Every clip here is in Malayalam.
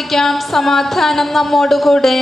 പ്രാർത്ഥിക്കാം. സമാധാനം നമ്മോടുകൂടെ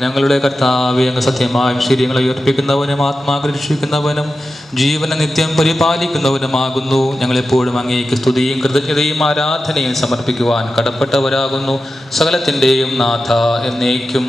ഞങ്ങളുടെ കർത്താവെ അങ്ങ് സത്യമായും ശരീരങ്ങളെ ഉയർപ്പിക്കുന്നവനും ആത്മാക്കൾ രക്ഷിക്കുന്നവനും ജീവനെ നിത്യം പരിപാലിക്കുന്നവനുമാകുന്നു. ഞങ്ങളെപ്പോഴും അങ്ങേക്ക് സ്തുതിയും കൃതജ്ഞതയും ആരാധനയും സമർപ്പിക്കുവാൻ കടപ്പെട്ടവരാകുന്നു. സകലത്തിന്റെയും നാഥ എന്നേക്കും.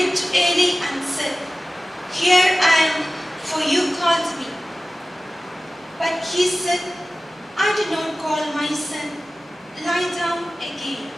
Went to Eli and said, Here I am, for you called me. But he said, I did not call my son. Lie down again.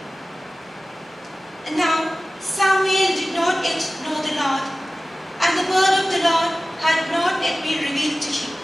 Now Samuel did not yet know the Lord, and the word of the Lord had not yet been revealed to him.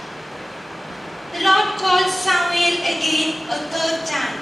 The Lord called Samuel again a third time.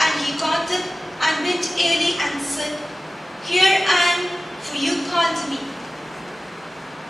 And he got up and went Eli and said, Here I am, for you called me.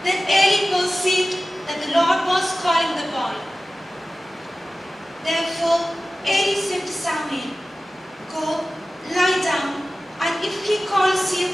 Then Eli perceived that the Lord was calling the boy. Therefore Eli said to Samuel, Go, lie down, and if he calls you,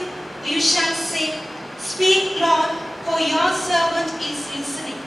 you shall say, Speak, Lord, for your servant is listening.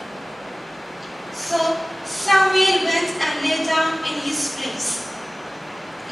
So Samuel went and lay down in his place.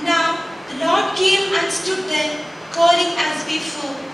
Now the Lord came and stood there, calling as before,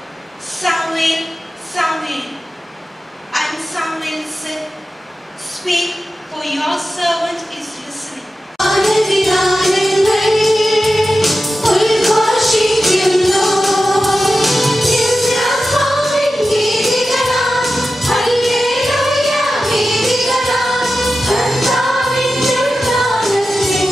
Samuel, Samuel. And Samuel said, Speak, for your servant is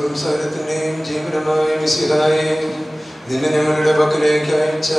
സകലത്തിന്റെയും ജീവനമായ മിശിഹായെ നിന്നെ ഞങ്ങളുടെ പക്കലേക്ക് അയച്ച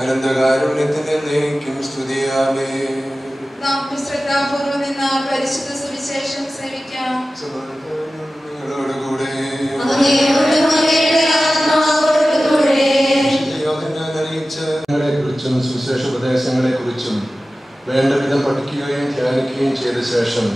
അനന്തകാരുണ്യത്തിന്റെ നയിക്കും. സ്തുതിയാമേ. നമുക്ക് ശ്രദ്ധാപൂർവം നിന്ന് പരിശുദ്ധ സുവിശേഷം നിങ്ങളോടുകൂടെ സുവിശേഷ ഉപദേശങ്ങളെ കുറിച്ചും വേണ്ട വിധം പഠിക്കുകയും ധ്യാനിക്കുകയും ചെയ്ത ശേഷം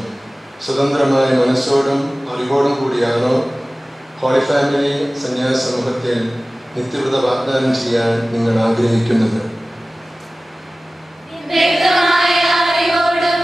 സ്വതന്ത്രമായ മനസ്സോടും അറിവോടും കൂടിയാണോ? ഹോളി ഫാമിലി സന്യാസ സമൂഹത്തിൽ നിത്യവ്രത വാഗ്ദാനം ചെയ്യാൻ നിങ്ങൾ ആഗ്രഹിക്കുന്നത്? സമൂഹത്തിൽ അറിവോടും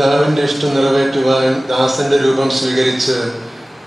പിതാവിന്റെ ഇഷ്ടം നിറവേറ്റുവാൻ ദാസന്റെ രൂപം സ്വീകരിച്ച്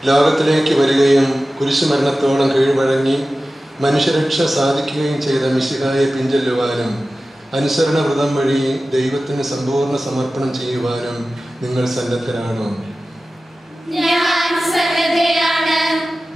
ലോകത്തിലേക്ക് വരികയും കുരിശുമരണത്തോളം കീഴ്വഴങ്ങി മനുഷ്യരക്ഷ സാധിക്കുകയും ചെയ്ത മിശിഹായെ പിഞ്ചൊല്ലുവാനും അനുസരണ വ്രതം വഴി ദൈവത്തിന് സമ്പൂർണ സമർപ്പണം ചെയ്യുവാനും നിങ്ങൾ സന്നദ്ധരാണോ?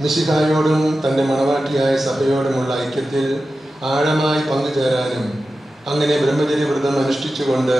മിശിഹായോടും തന്റെ മണവാട്ടിയായ സഭയോടുമുള്ള ഐക്യത്തിൽ ആഴമായി പങ്കുചേരാനും അങ്ങനെ ബ്രഹ്മചര്യ വ്രതം അനുഷ്ഠിച്ചുകൊണ്ട്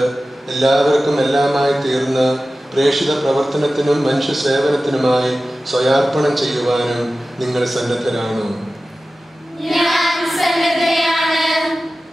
എല്ലാവർക്കും എല്ലാമായി തീർന്ന് പ്രേക്ഷിത പ്രവർത്തനത്തിനും മനുഷ്യ സേവനത്തിനുമായി സ്വയാർപ്പണം ചെയ്യുവാനും നിങ്ങൾ സന്നദ്ധരാണ്.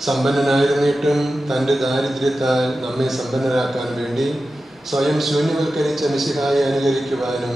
സമ്പന്നനായിരുന്നിട്ടും തന്റെ ദാരിദ്ര്യത്താൽ നമ്മെ സമ്പന്നരാക്കാൻ വേണ്ടി സ്വയം ശൂന്യവൽക്കരിച്ച മിശിഹായി അനുകരിക്കുവാനും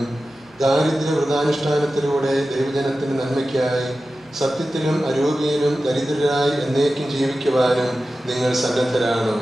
ദാരിദ്ര്യ വ്രതാനുഷ്ഠാനത്തിലൂടെ ദൈവജനത്തിന് നന്മയ്ക്കായി സത്യത്തിലും അരൂപിയിലും ദരിദ്രരായി എന്നേക്കും ജീവിക്കുവാനും നിങ്ങൾ സന്നദ്ധരാണോ.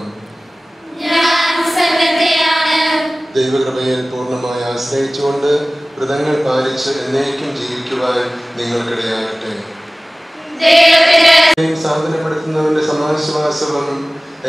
ദൈവകൃപയിൽ പൂർണമായി ആശ്രയിച്ചുകൊണ്ട് വ്രതങ്ങൾ പാലിച്ച് എന്നേക്കും ജീവിക്കുവാൻ നിങ്ങൾക്കിടയാകട്ടെ. സാധനപ്പെടുത്തുന്നവന്റെ സമാശ്വാസവും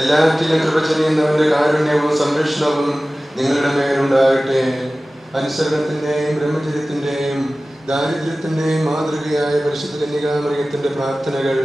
എല്ലാറ്റിലും കൃപ ചെയ്യുന്നവന്റെ കാരുണ്യവും സംരക്ഷണവും നിങ്ങളുടെ മേലുണ്ടാകട്ടെ. അനുസരണത്തിന്റെയും ബ്രഹ്മചര്യത്തിന്റെയും ദാരിദ്ര്യത്തിന്റെയും മാതൃകയായ പരിശുദ്ധ കന്യകാമറിയത്തിന്റെ പ്രാർത്ഥനകൾ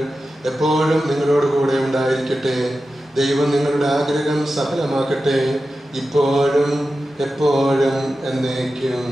എപ്പോഴും നിങ്ങളോട് കൂടെ ഉണ്ടായിരിക്കട്ടെ. ദൈവം നിങ്ങളുടെ ആഗ്രഹം സഫലമാക്കട്ടെ. ഇപ്പോഴും എപ്പോഴും എന്നേക്കും.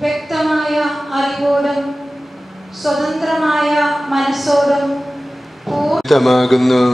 വ്യക്തമായ അറിവോടും സ്വതന്ത്രമായ മനസ്സോടും വ്യക്തമാകുന്നു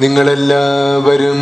നിങ്ങളെല്ലാവരും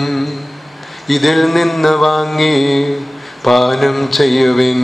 ഇതിൽ നിന്ന് വാങ്ങി പാനം ചെയ്യുവിൻ.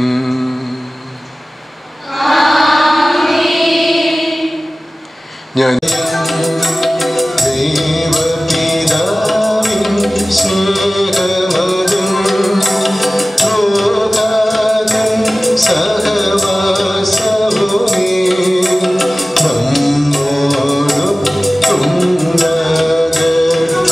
ഞാൻ